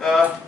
uh,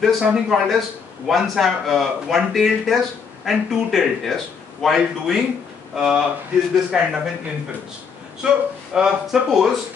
there's something called as one, uh, one tail test and two tail test while doing uh, this, this kind of an inference. So uh, suppose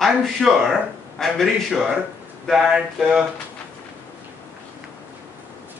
I'm sure, I'm very sure that uh,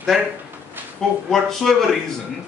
that for whatsoever reason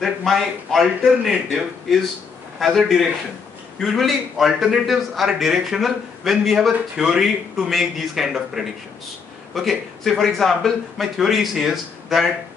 that my alternative is has a direction. Usually alternatives are directional when we have a theory to make these kind of predictions. Okay, say for example, my theory says that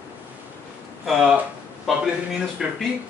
uh, population mean is 50,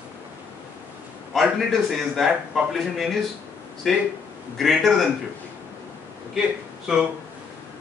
alternative says that population mean is say greater than 50. Okay, so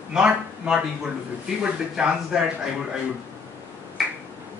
not not equal to 50, but the chance that I would I would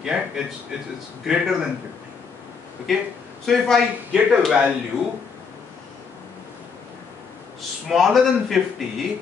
get it's it's, it's greater than 50. Okay, so if I get a value smaller than 50,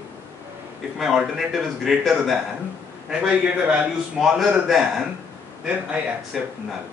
if my alternative is greater than, and if I get a value smaller than, then I accept null.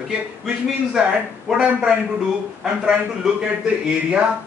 Okay, which means that what I am trying to do, I am trying to look at the area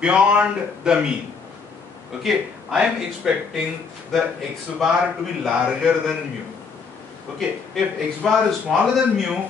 beyond the mean. Okay, I am expecting the x bar to be larger than mu. Okay, if x bar is smaller than mu,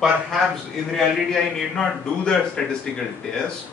perhaps in reality I need not do the statistical test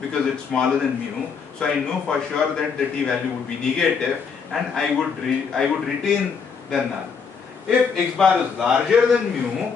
because it's smaller than mu. So I know for sure that the t value would be negative and I would I would retain the null. If x bar is larger than mu,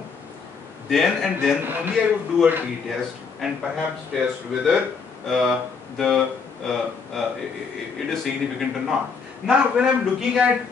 then and then only I would do a t test and perhaps test whether uh, the uh, uh, it, it is significant or not. Now when I am looking at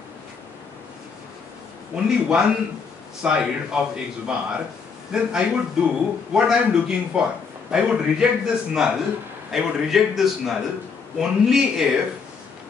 only one side of x bar, then I would do what I am looking for. I would reject this null, I would reject this null only if,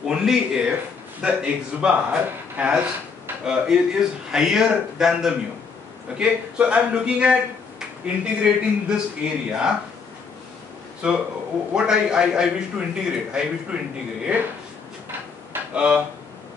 only if the x bar has, uh, is higher than the mu. Okay, so I am looking at integrating this area. So what I, I, I wish to integrate, I wish to integrate uh,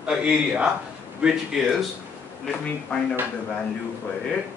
a area which is let me find out the value for it.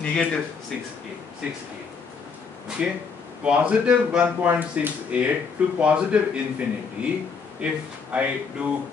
Negative 68, 68. Okay, positive 1.68 to positive infinity. If I do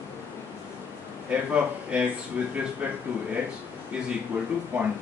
f of x with respect to x is equal to 0.0.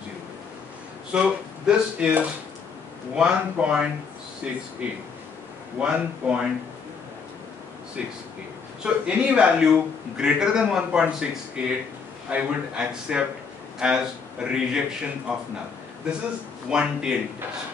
So this is 1.68. 1.68. 1.68. So any value greater than 1.68 I would accept as rejection of null. This is one tail test.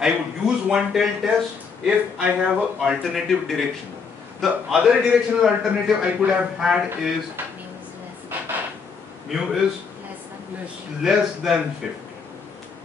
I would use one tail test if I have an alternative directional. The other directional alternative I could have had is mu is less than 50.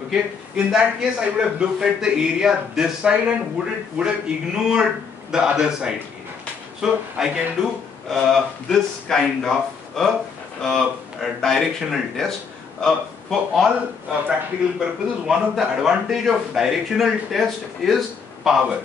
Okay. In that case, I would have looked at the area this side and would it would have ignored the other side so I can do uh, this kind of a, a, a directional test. Uh, for all uh, practical purposes, one of the advantage of directional test is power.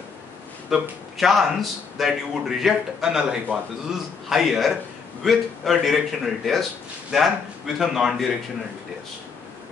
The chance that you would reject a null hypothesis is higher with a directional test than with a non-directional test.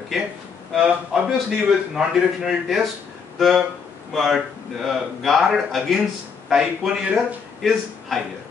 Okay. Uh, obviously, with non-directional test, the uh, uh, guard against type 1 error is higher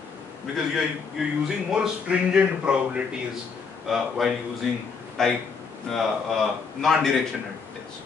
because you're, you're using more stringent probabilities while using type uh, uh, non-directional test.